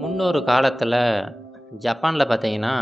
முன்னொரு காலத்தில் ஜப்பானில் பார்த்தீங்கன்னா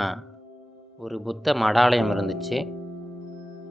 ஒரு புத்த மடாலயம் இருந்துச்சு.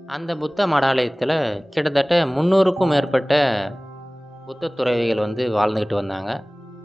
அந்த புத்த மடாலயத்தில் கிட்டத்தட்ட முந்நூறுக்கும் மேற்பட்ட புத்த துறவிகள் வந்து வாழ்ந்துக்கிட்டு வந்தாங்க.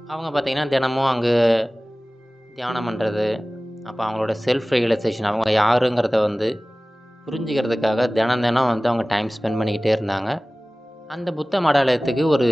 அவங்க பார்த்திங்கன்னா தினமும் அங்கே தியானம் பண்ணுறது அப்போ அவங்களோட செல்ஃப் ரியலைசேஷன் அவங்க யாருங்கிறத வந்து புரிஞ்சுக்கிறதுக்காக தினம் தினம் வந்து அவங்க டைம் ஸ்பெண்ட் பண்ணிக்கிட்டே இருந்தாங்க. அந்த புத்த மடாலயத்துக்கு ஒரு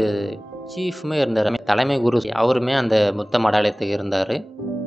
சீஃப்மே இருந்தார். தலைமை குரு. அவருமே அந்த புத்த மடாலயத்துக்கு இருந்தார்.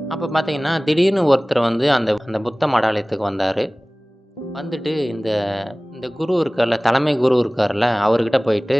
அப்போ பார்த்தீங்கன்னா திடீர்னு ஒருத்தர் வந்து அந்த அந்த புத்த மடாலயத்துக்கு வந்தார். வந்துட்டு இந்த இந்த குரு இருக்கார்ல தலைமை குரு இருக்கார்ல அவர்கிட்ட போயிட்டு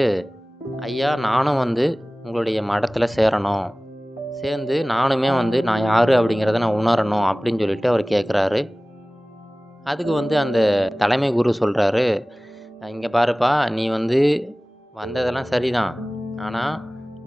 ஐயா நானும் வந்து உங்களுடைய மடத்தில் சேரணும். சேர்ந்து நானுமே வந்து நான் யார் அப்படிங்கிறத நான் உணரணும் அப்படின்னு சொல்லிட்டு அவர் கேட்குறாரு அதுக்கு வந்து அந்த தலைமை குரு சொல்கிறாரு இங்கே பாருப்பா நீ வந்து வந்ததெல்லாம் சரிதான். ஆனால்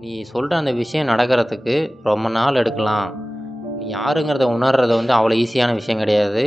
நீ சொல்கிற அந்த விஷயம் நடக்கிறதுக்கு ரொம்ப நாள் எடுக்கலாம். நீ யாருங்கிறத உணர்றது வந்து அவ்வளோ ஈஸியான விஷயம் கிடையாது.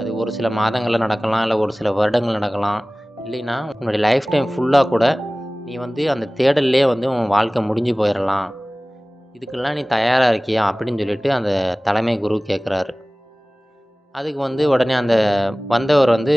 அது ஒரு சில மாதங்களில் நடக்கலாம் இல்லை ஒரு சில வருடங்கள் நடக்கலாம். இல்லைன்னா உன்னுடைய லைஃப் டைம் ஃபுல்லாக கூட நீ வந்து அந்த தேடல்லே வந்து உன் வாழ்க்கை முடிஞ்சு போயிடலாம் இதுக்கெல்லாம் நீ தயாராக இருக்கியா அப்படின்னு சொல்லிட்டு அந்த தலைமை குரு கேட்குறாரு அதுக்கு வந்து உடனே அந்த வந்தவர் வந்து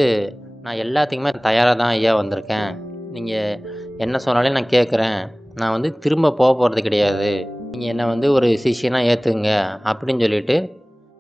நான் எல்லாத்துக்குமே தயாராக தான் ஐயா வந்திருக்கேன். நீங்கள் என்ன சொன்னாலும் நான் கேட்குறேன். நான் வந்து திரும்ப போக போகிறது கிடையாது. நீங்கள் என்னை வந்து ஒரு சிஷியனாக ஏற்றுங்க அப்படின்னு சொல்லிட்டு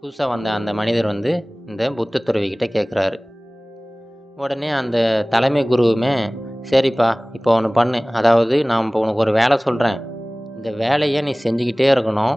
புதுசாக வந்த அந்த மனிதர் வந்து இந்த புத்த துறவிக்கிட்ட கேட்குறாரு உடனே அந்த தலைமை குருவுமே சரிப்பா இப்போ ஒன்று பண்ணு. அதாவது நான் இப்போ உனக்கு ஒரு வேலை சொல்கிறேன் இந்த வேலையை நீ செஞ்சுக்கிட்டே இருக்கணும்.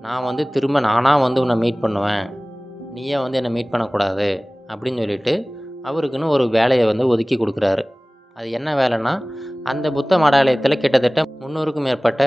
நான் வந்து திரும்ப நானாக வந்து உன்னை மீட் பண்ணுவேன். நீயே வந்து என்னை மீட் பண்ணக்கூடாது. அப்படின்னு சொல்லிட்டு அவருக்குன்னு ஒரு வேலையை வந்து ஒதுக்கி கொடுக்குறாரு. அது என்ன வேலைன்னா அந்த புத்த மடாலயத்தில் கிட்டத்தட்ட முந்நூறுக்கும் மேற்பட்ட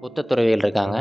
புத்த துறவிகள் இருக்காங்க.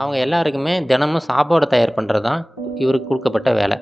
அவங்க எல்லாருக்குமே தினமும் சாப்பாடு தயார் பண்ணுறது தான் இவருக்கு கொடுக்கப்பட்ட வேலை.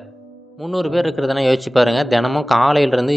முந்நூறு பேர் இருக்கிறதுனா யோசிச்சு பாருங்கள் தினமும் காலையிலேருந்து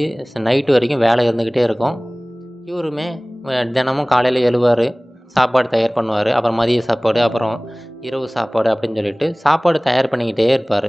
நைட்டு வரைக்கும் வேலை இருந்துக்கிட்டே இருக்கும். இவருமே தினமும் காலையில் எழுவார் சாப்பாடு தயார் பண்ணுவார் அப்புறம் மதிய சாப்பாடு அப்புறம் இரவு சாப்பாடு அப்படின்னு சொல்லிட்டு சாப்பாடு தயார் பண்ணிக்கிட்டே இருப்பார்.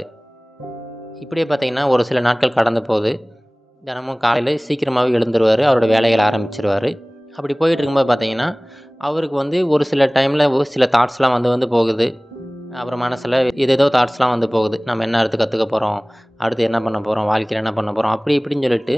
இப்படியே பார்த்திங்கன்னா ஒரு சில நாட்கள் கடந்து போகுது. தினமும் காலையில் சீக்கிரமாகவே எழுந்துருவார் அவரோட வேலைகளை ஆரம்பிச்சிருவார். அப்படி போயிட்டு இருக்கும்போது பார்த்தீங்கன்னா அவருக்கு வந்து ஒரு சில டைமில் ஒரு சில தாட்ஸ்லாம் வந்து வந்து போகுது. அப்புறம் மனசில் ஏதேதோ தாட்ஸ்லாம் வந்து போகுது. நம்ம என்ன அடுத்து கற்றுக்க போகிறோம் அடுத்து என்ன பண்ண போகிறோம் வாழ்க்கையில் என்ன பண்ண போகிறோம் அப்படி இப்படின்னு சொல்லிட்டு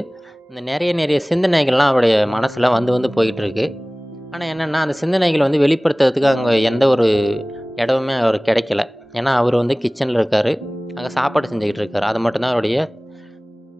இந்த நிறைய நிறைய சிந்தனைகள்லாம் அவருடைய மனசில் வந்து வந்து போயிட்டுருக்கு ஆனால் என்னென்னா அந்த சிந்தனைகள் வந்து வெளிப்படுத்துறதுக்கு அங்கே எந்த ஒரு இடமுமே அவர் கிடைக்கல. ஏன்னா அவர் வந்து கிச்சனில் இருக்கார். அங்கே சாப்பாடு செஞ்சுக்கிட்டு இருக்கார். அது மட்டும்தான் அவருடைய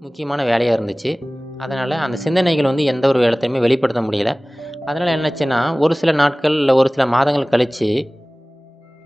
முக்கியமான வேலையாக இருந்துச்சு. அதனால் அந்த சிந்தனைகள் வந்து எந்த ஒரு இடத்துலையுமே வெளிப்படுத்த முடியல. அதனால் என்னாச்சுன்னா ஒரு சில நாட்கள் இல்லை ஒரு சில மாதங்கள் கழித்து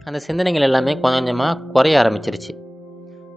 அந்த சிந்தனைகள் எல்லாமே கொஞ்சம் கொஞ்சமாக குறைய ஆரம்பிச்சிருச்சு.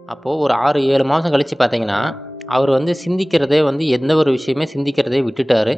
அப்போது ஒரு ஆறு ஏழு மாதம் கழித்து பார்த்தீங்கன்னா அவர் வந்து சிந்திக்கிறதே வந்து எந்த ஒரு விஷயமே சிந்திக்கிறதே விட்டுட்டார்.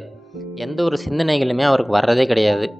எந்த ஒரு சிந்தனைகளுமே அவருக்கு வர்றதே கிடையாது.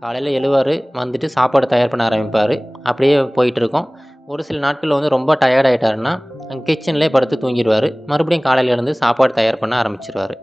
காலையில் எழுவார் வந்துட்டு சாப்பாடு தயார் பண்ண ஆரம்பிப்பார். அப்படியே போயிட்டுருக்கோம் ஒரு சில நாட்களில் வந்து ரொம்ப டயர்ட் ஆகிட்டாருன்னா அங்கே கிச்சன்லேயே படுத்து தூங்கிடுவார். மறுபடியும் காலையில் எழுந்து சாப்பாடு தயார் பண்ண ஆரம்பிச்சிருவார்.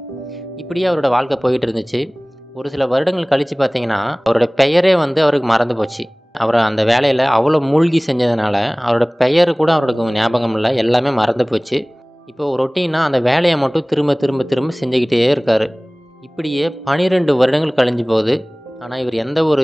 இப்படியே அவரோட வாழ்க்கை போயிட்டு இருந்துச்சு. ஒரு சில வருடங்கள் கழித்து பார்த்தீங்கன்னா அவரோட பெயரே வந்து அவருக்கு மறந்து போச்சு. அவர் அந்த வேலையில் அவ்வளோ மூழ்கி செஞ்சதுனால அவரோட பெயர் கூட அவருக்கு ஞாபகம் இல்லை. எல்லாமே மறந்து போச்சு. இப்போ ரொட்டீனாக அந்த வேலையை மட்டும் திரும்ப திரும்ப திரும்ப செஞ்சுக்கிட்டே இருக்கார். இப்படியே பனிரெண்டு வருடங்கள் கழிஞ்சு போகுது. ஆனால் இவர் எந்த ஒரு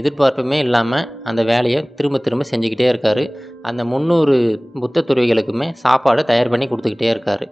எதிர்பார்ப்புமே இல்லாமல் அந்த வேலையை திரும்ப திரும்ப செஞ்சுக்கிட்டே இருக்கார். அந்த முந்நூறு புத்த துறவிகளுக்குமே சாப்பாடு தயார் பண்ணி கொடுத்துக்கிட்டே இருக்கார்.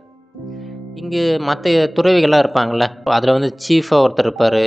இங்கே மற்ற துறவிகள்லாம் இருப்பாங்கள்ல அதில் வந்து சீஃபாக ஒருத்தர் இருப்பார்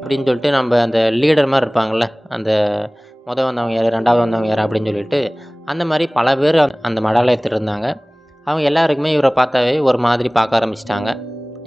அப்படின்னு சொல்லிட்டு நம்ம அந்த லீடர் மாதிரி இருப்பாங்கள்ல அந்த மொதல் வந்தவங்க யார் ரெண்டாவது வந்தவங்க யார் அப்படின்னு சொல்லிட்டு அந்த மாதிரி பல பேர் அந்த மடாலயத்தில் இருந்தாங்க. அவங்க எல்லாருக்குமே இவரை பார்த்தாவே ஒரு மாதிரி பார்க்க ஆரம்பிச்சிட்டாங்க.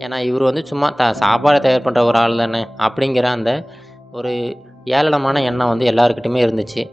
ஏன்னா இவர் வந்து சும்மா த சாப்பாடை தயார் பண்ணுற ஒரு ஆள் தானே அப்படிங்கிற அந்த ஒரு ஏளனமான எண்ணம் வந்து எல்லாருக்கிட்டையுமே இருந்துச்சு.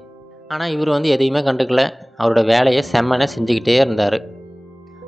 ஆனால் இவர் வந்து எதையுமே கண்டுக்கல. அவரோட வேலையை செம்மனை செஞ்சுக்கிட்டே இருந்தார்.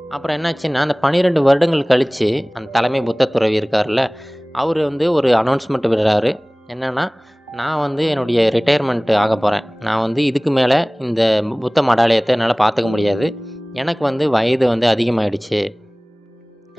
அப்புறம் என்னாச்சுன்னா அந்த பன்னிரெண்டு வருடங்கள் கழித்து அந்த தலைமை புத்த துறவி இருக்கார்ல அவர் வந்து ஒரு அனௌன்ஸ்மெண்ட் விடுறாரு. என்னென்னா நான் வந்து என்னுடைய ரிட்டையர்மெண்ட் ஆக போகிறேன் நான் வந்து இதுக்கு மேலே இந்த புத்த மடாலயத்தை என்னால் பார்த்துக்க முடியாது. எனக்கு வந்து வயது வந்து அதிகமாகிடுச்சு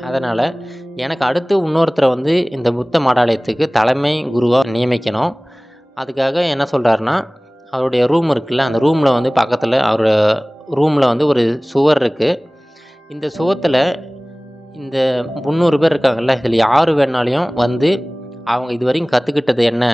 அதனால் எனக்கு அடுத்து இன்னொருத்தரை வந்து இந்த புத்த மடாலயத்துக்கு தலைமை குருவாக நியமிக்கணும். அதுக்காக என்ன சொல்கிறாருன்னா அவருடைய ரூம் இருக்குல்ல அந்த ரூமில் வந்து பக்கத்தில் அவரோட ரூமில் வந்து ஒரு சுவர் இருக்குது இந்த சுவத்தில் இந்த முந்நூறு பேர் இருக்காங்கல்ல இதில் யார் வேணாலையும் வந்து அவங்க இது வரையும் கற்றுக்கிட்டது என்ன?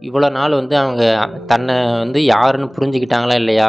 இவ்வளோ நாள் வந்து அவங்க தன்னை வந்து யாருன்னு புரிஞ்சுக்கிட்டாங்களா இல்லையா?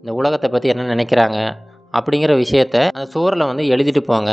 இந்த உலகத்தை பற்றி என்ன நினைக்கிறாங்க? அப்படிங்கிற விஷயத்த அந்த சுவரில் வந்து எழுதிட்டு போங்க.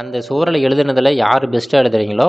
அந்த சுவரில் எழுதுனதில் யார் பெஸ்ட்டாக எழுதுறீங்களோ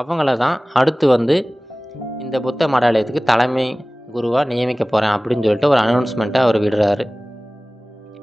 அவங்கள தான் அடுத்து வந்து இந்த புத்த மடாலயத்துக்கு தலைமை குருவாக நியமிக்க போகிறேன் அப்படின்னு சொல்லிட்டு ஒரு அனௌன்ஸ்மெண்ட்டை அவர் விடுறாரு.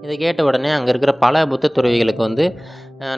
இதை கேட்ட உடனே அங்கே இருக்கிற பல புத்த துறவிகளுக்கு வந்து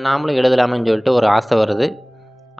நாமளும் எழுதலாமேன்னு சொல்லிட்டு ஒரு ஆசை வருது.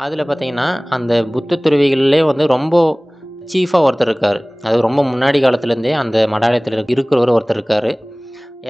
அதில் பார்த்தீங்கன்னா அந்த புத்த துறவிகளிலே வந்து ரொம்ப சீஃபாக ஒருத்தர் இருக்கார். அது ரொம்ப முன்னாடி காலத்துலேருந்தே அந்த மடாலயத்தில் இருக்கிறவர் ஒருத்தர் இருக்கார்.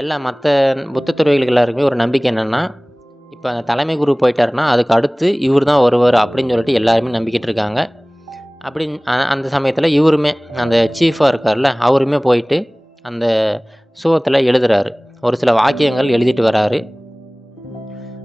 எல்லா மற்ற புத்த துறவிகளுக்கு எல்லாருக்குமே ஒரு நம்பிக்கை என்னென்னா இப்போ அந்த தலைமை குரு போயிட்டாருன்னா அதுக்கு அடுத்து இவர் தான் வருவார் அப்படின்னு சொல்லிட்டு எல்லாருமே நம்பிக்கிட்டு இருக்காங்க. அப்படி அந்த சமயத்தில் இவருமே அந்த சீஃபாக இருக்கார்ல அவருமே போயிட்டு அந்த சுவத்தில் எழுதுறாரு. ஒரு சில வாக்கியங்கள் எழுதிட்டு வராரு.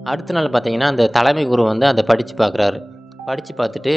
அடுத்த நாள் பார்த்தீங்கன்னா அந்த தலைமை குரு வந்து அதை படித்து பார்க்குறாரு படித்து பார்த்துட்டு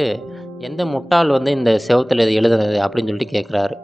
எந்த முட்டாள் வந்து இந்த செவத்தில் இது எழுதுனது அப்படின்னு சொல்லிட்டு கேட்குறாரு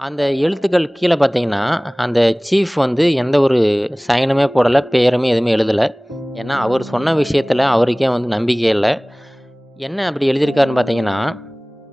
அந்த எழுத்துக்கள் கீழே பார்த்தீங்கன்னா அந்த சீஃப் வந்து எந்த ஒரு சைனுமே போடலை பேருமே எதுவுமே எழுதலை. ஏன்னா அவர் சொன்ன விஷயத்தில் அவருக்கே வந்து நம்பிக்கை இல்லை. என்ன அப்படி எழுதியிருக்காருன்னு பார்த்தீங்கன்னா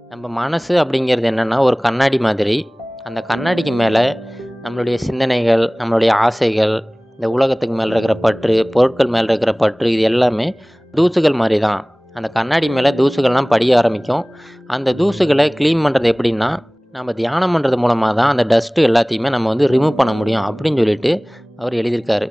நம்ம மனசு அப்படிங்கிறது என்னென்னா ஒரு கண்ணாடி மாதிரி. அந்த கண்ணாடிக்கு மேலே நம்மளுடைய சிந்தனைகள் நம்மளுடைய ஆசைகள் இந்த உலகத்துக்கு மேலே இருக்கிற பற்று பொருட்கள் மேலே இருக்கிற பற்று இது எல்லாமே தூசுகள் மாதிரி தான் அந்த கண்ணாடி மேலே தூசுகள்லாம் படிய ஆரம்பிக்கும். அந்த தூசுகளை க்ளீன் பண்ணுறது எப்படின்னா நம்ம தியானம் பண்ணுறது மூலமாக தான் அந்த டஸ்ட்டு எல்லாத்தையுமே நம்ம வந்து ரிமூவ் பண்ண முடியும் அப்படின்னு சொல்லிட்டு அவர் எழுதியிருக்காரு.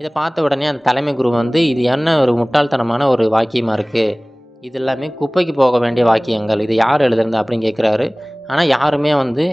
இதை பார்த்த உடனே அந்த தலைமை குரு வந்து இது என்ன ஒரு முட்டாள்தனமான ஒரு வாக்கியமாக இருக்குது இது எல்லாமே குப்பைக்கு போக வேண்டிய வாக்கியங்கள். இது யார் எழுதுறது அப்படின்னு கேட்குறாரு. ஆனால் யாருமே வந்து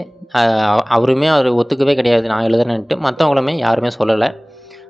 அவருமே அவர் ஒத்துக்கவே கிடையாது. நான் எழுதுனேன்ட்டு மற்றவங்களுமே யாருமே சொல்லலை.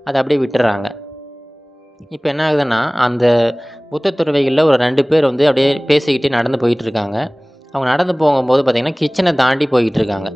அதை அப்படியே விட்டுறாங்க. இப்போ என்ன ஆகுதுன்னா அந்த புத்த துறவைகளில் ஒரு ரெண்டு பேர் வந்து அப்படியே பேசிக்கிட்டே நடந்து போயிட்டுருக்காங்க அவங்க நடந்து போகும்போது பார்த்திங்கன்னா கிச்சனை தாண்டி போய்கிட்டு இருக்காங்க.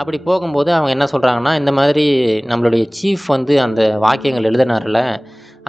அப்படி போகும்போது அவங்க என்ன சொல்கிறாங்கன்னா இந்த மாதிரி நம்மளுடைய சீஃப் வந்து அந்த வாக்கியங்கள் எழுதினார்ல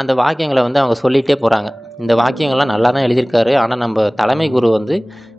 அந்த வாக்கியங்களை வந்து அவங்க சொல்லிகிட்டே போகிறாங்க இந்த வாக்கியங்கள்லாம் நல்லா தான் எழுதியிருக்காரு. ஆனால் நம்ம தலைமை குரு வந்து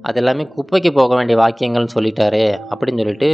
அது எல்லாமே குப்பைக்கு போக வேண்டிய வாக்கியங்கள்னு சொல்லிட்டாரு அப்படின்னு சொல்லிட்டு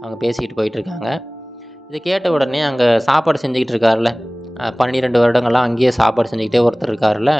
அவங்க பேசிக்கிட்டு போயிட்டுருக்காங்க. இதை கேட்ட உடனே அங்கே சாப்பாடு செஞ்சுக்கிட்டு இருக்காருல பன்னிரெண்டு வருடங்கள்லாம் அங்கேயே சாப்பாடு செஞ்சுக்கிட்டே ஒருத்தர் இருக்காருல்ல.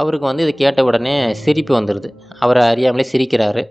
அவருக்கு வந்து இதை கேட்ட உடனே சிரிப்பு வந்துடுது அவரை அறியாமலே சிரிக்கிறாரு.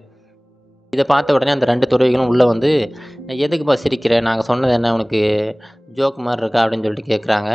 இதை பார்த்த உடனே அந்த ரெண்டு துறவிகளும் உள்ளே வந்து எதுக்குப்பா சிரிக்கிற? நாங்கள் சொன்னது என்ன? உனக்கு ஜோக் மாதிரி இருக்கா? அப்படின்னு சொல்லிட்டு கேட்குறாங்க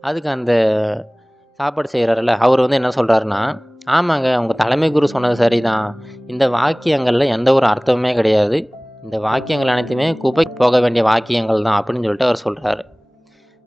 அதுக்கு அந்த சாப்பாடு செய்கிறாருல்ல அவர் வந்து என்ன சொல்கிறாருன்னா ஆமாங்க அவங்க தலைமை குரு சொன்னது சரிதான். இந்த வாக்கியங்களில் எந்த ஒரு அர்த்தமுமே கிடையாது. இந்த வாக்கியங்கள் அனைத்துமே குப்பைக்கு போக வேண்டிய வாக்கியங்கள் தான் அப்படின்னு சொல்லிட்டு அவர் சொல்கிறாரு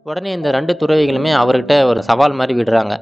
உடனே இந்த ரெண்டு துறவிகளுமே அவர்கிட்ட ஒரு சவால் மாதிரி விடுறாங்க.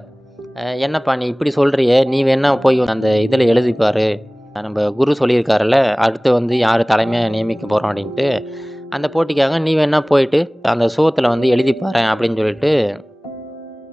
என்னப்பா நீ இப்படி சொல்கிறியே நீ வேணா போய் அந்த இதில் எழுதிப்பார் நம்ம குரு சொல்லியிருக்காருல்ல அடுத்து வந்து யார் தலைமையாக நியமிக்க போகிறோம் அப்படின்ட்டு அந்த போட்டிக்காக நீ வேணா போயிட்டு அந்த சோத்தில் வந்து எழுதிப்பாரு அப்படின்னு சொல்லிட்டு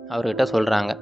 அவர்கிட்ட சொல்கிறாங்க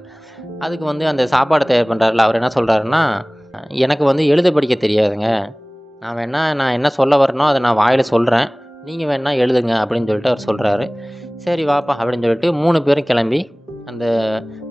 அதுக்கு வந்து அந்த சாப்பாடை தயார் பண்ணுறாருல அவர் என்ன சொல்கிறாருன்னா எனக்கு வந்து எழுத படிக்க தெரியாதுங்க. நான் வேணா நான் என்ன சொல்ல வரனோ அதை நான் வாயில் சொல்கிறேன் நீங்கள் வேணா எழுதுங்க அப்படின்னு சொல்லிட்டு அவர் சொல்கிறாரு சரி வாப்பா அப்படின்னு சொல்லிட்டு மூணு பேரும் கிளம்பி அந்த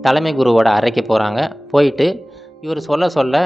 தலைமை குருவோட அறைக்கு போகிறாங்க போயிட்டு இவர் சொல்ல சொல்ல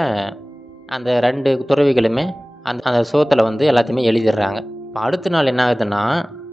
அந்த ரெண்டு துறவிகளுமே அந்த அந்த சோத்தில் வந்து எல்லாத்தையுமே எழுதிடுறாங்க. இப்போ அடுத்த நாள் என்ன ஆகுதுன்னா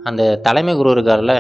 அந்த தலைமை குரு இருக்கார்ல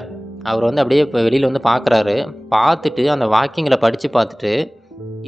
அவர் வந்து அப்படியே இப்போ வெளியில் வந்து பார்க்குறாரு பார்த்துட்டு அந்த வாக்கிங்களை படித்து பார்த்துட்டு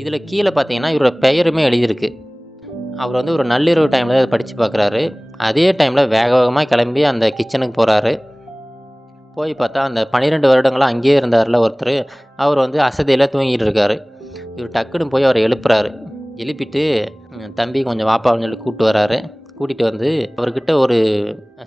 இதில் கீழே பார்த்தீங்கன்னா இவரோட பெயருமே எழுதியிருக்கு. அவர் வந்து ஒரு நள்ளிரவு டைமில் அதை படித்து பார்க்குறாரு. அதே டைமில் வேக வேகமாக கிளம்பி அந்த கிச்சனுக்கு போகிறாரு போய் பார்த்தா அந்த பன்னிரெண்டு வருடங்களாக அங்கேயே இருந்தார்ல ஒருத்தர். அவர் வந்து அசதியில் தூங்கிட்டு இருக்காரு. இவர் டக்குன்னு போய் அவரை எழுப்புறாரு. எழுப்பிட்டு தம்பி கொஞ்சம் வாப்பா அப்படின்னு சொல்லி கூப்பிட்டு வராரு. கூட்டிகிட்டு வந்து அவர்கிட்ட ஒரு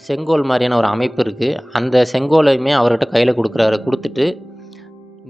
செங்கோல் மாதிரியான ஒரு அமைப்பு இருக்குது அந்த செங்கோலையுமே அவர்கிட்ட கையில் கொடுக்குறாரு. கொடுத்துட்டு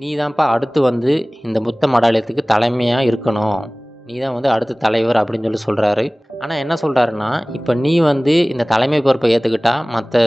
நீ தான்ப்பா அடுத்து வந்து இந்த புத்த மடாலயத்துக்கு தலைமையாக இருக்கணும். நீ தான் வந்து அடுத்த தலைவர் அப்படின்னு சொல்லி சொல்கிறாரு ஆனால் என்ன சொல்கிறாருன்னா இப்போ நீ வந்து இந்த தலைமை பொறுப்பை ஏற்றுக்கிட்டா மற்ற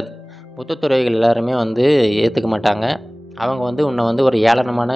புத்தத்துறைகள் எல்லாருமே வந்து ஏற்றுக்க மாட்டாங்க. அவங்க வந்து உன்னை வந்து ஒரு ஏளனமான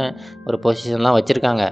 ஒரு பொசிஷன்லாம் வச்சுருக்காங்க.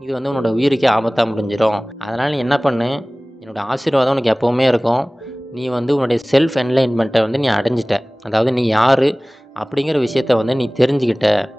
இது வந்து உன்னோட உயிருக்கே ஆபத்தாக முடிஞ்சிடும் அதனால் நீ என்ன பண்ணு? என்னோட ஆசீர்வாதம் உனக்கு எப்போவுமே இருக்கும். நீ வந்து உன்னுடைய செல்ஃப் என்லைன்மெண்ட்டை வந்து நீ அடைஞ்சிட்ட. அதாவது நீ யார் அப்படிங்கிற விஷயத்த வந்து நீ தெரிஞ்சுக்கிட்ட.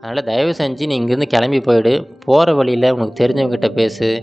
அதனால் தயவு செஞ்சு நீ இங்கேருந்து கிளம்பி போயிடு. போகிற வழியில் உனக்கு தெரிஞ்சவங்ககிட்ட பேசு.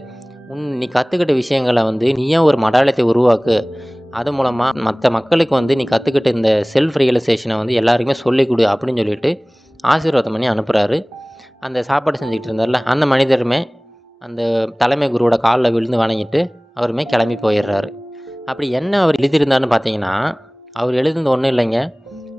உன் நீ கற்றுக்கிட்ட விஷயங்களை வந்து நீயே ஒரு மடாலயத்தை உருவாக்கு? அது மூலமாக மற்ற மக்களுக்கு வந்து நீ கற்றுக்கிட்ட இந்த செல்ஃப் ரியலைசேஷனை வந்து எல்லாருக்குமே சொல்லிக் கொடு அப்படின்னு சொல்லிட்டு ஆசீர்வாதம் பண்ணி அனுப்புகிறாரு அந்த சாப்பாடு செஞ்சுக்கிட்டு இருந்தார்ல அந்த மனிதருமே அந்த தலைமை குருவோட காலில் விழுந்து வணங்கிட்டு அவருமே கிளம்பி போயிடுறாரு. அப்படி என்ன அவர் எழுதியிருந்தாருன்னு பார்த்தீங்கன்னா அவர் எழுதுனது ஒன்றும் இல்லைங்க.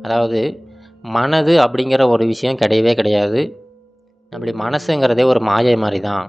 அதாவது மனது அப்படிங்கிற ஒரு விஷயம் கிடையவே கிடையாது. அப்படி மனசுங்கிறதே ஒரு மாயை மாதிரி தான்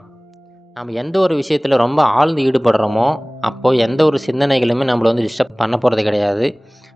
நம்ம எந்த ஒரு விஷயத்தில் ரொம்ப ஆழ்ந்து ஈடுபடுறோமோ அப்போது எந்த ஒரு சிந்தனைகளுமே நம்மளை வந்து டிஸ்டர்ப் பண்ண போகிறது கிடையாது.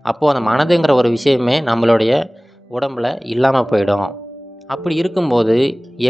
அப்போது அந்த மனதுங்கிற ஒரு விஷயமே நம்மளுடைய உடம்புல இல்லாமல் போயிடும். அப்படி இருக்கும்போது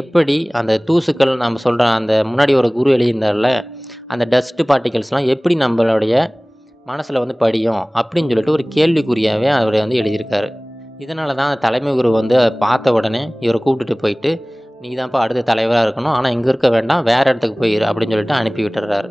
எப்படி அந்த தூசுக்கள் நம்ம சொல்கிற அந்த முன்னாடி ஒரு குரு எழுதியிருந்தார்ல அந்த டஸ்ட்டு பார்ட்டிகல்ஸ்லாம் எப்படி நம்மளுடைய மனசில் வந்து படியும் அப்படின்னு சொல்லிட்டு ஒரு கேள்விக்குறியாகவே அவர் வந்து எழுதியிருக்காரு. இதனால தான் அந்த தலைமை குரு வந்து அதை பார்த்த உடனே இவரை கூப்பிட்டுட்டு போயிட்டு நீ தான்ப்பா அடுத்த தலைவராக இருக்கணும் ஆனால் இங்கே இருக்க வேண்டாம் வேறு இடத்துக்கு போயிரு அப்படின்னு சொல்லிட்டு அனுப்பி விட்டுறாரு.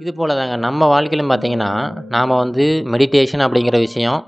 இது போல் தாங்க நம்ம வாழ்க்கையிலும் பார்த்தீங்கன்னா நாம் வந்து மெடிடேஷன் அப்படிங்கிற விஷயம்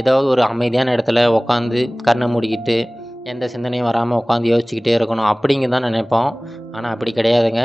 ஏதாவது ஒரு அமைதியான இடத்துல உட்காந்து கண்ணை மூடிக்கிட்டு எந்த சிந்தனையும் வராமல் உட்காந்து யோசிச்சுக்கிட்டே இருக்கணும் அப்படிங்க தான் நினைப்போம். ஆனால் அப்படி கிடையாதுங்க.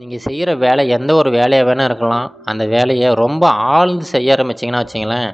நீங்கள் செய்கிற வேலை எந்த ஒரு வேலையாக வேணால் இருக்கலாம். அந்த வேலையை ரொம்ப ஆழ்ந்து செய்ய ஆரம்பிச்சிங்கன்னா வச்சிங்களேன்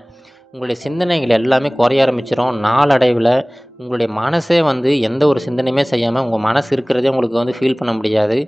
உங்களுடைய சிந்தனைகள் எல்லாமே குறைய ஆரம்பிச்சிடும் நாளடைவில் உங்களுடைய மனசே வந்து எந்த ஒரு சிந்தனையுமே செய்யாமல் உங்கள் மனசு இருக்கிறதே உங்களுக்கு வந்து ஃபீல் பண்ண முடியாது.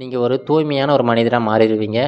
நீங்கள் ஒரு தூய்மையான ஒரு மனிதராக மாறிடுவீங்க.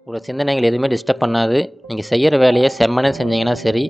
உங்களோட சிந்தனைகள் எதுவுமே டிஸ்டர்ப் பண்ணாது. நீங்கள் செய்கிற வேலையை செம்மனே செஞ்சீங்கன்னா சரி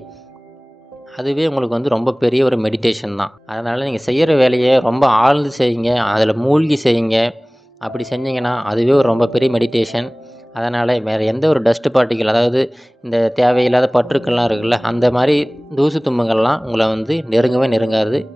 அதுவே உங்களுக்கு வந்து ரொம்ப பெரிய ஒரு மெடிடேஷன் தான். அதனால் நீங்கள் செய்கிற வேலையை ரொம்ப ஆழ்ந்து செய்யுங்க அதில் மூழ்கி செய்யுங்க. அப்படி செஞ்சீங்கன்னா அதுவே ஒரு ரொம்ப பெரிய மெடிடேஷன் அதனால் வேறு எந்த ஒரு டஸ்ட்டு பார்ட்டிகள் அதாவது இந்த தேவையில்லாத பற்றுக்கள்லாம் இருக்குல்ல அந்த மாதிரி தூசு தும்புங்கள்லாம் உங்களை வந்து நெருங்கவே நெருங்காது.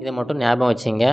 இதை மட்டும் ஞாபகம் வச்சுங்க.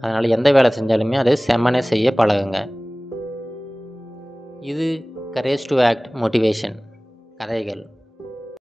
அதனால் எந்த வேலை செஞ்சாலுமே அதை செம்மனே செய்ய பழகுங்க. இது கரேஜ் டு ஆக்ட் மோட்டிவேஷன். கதைகள்.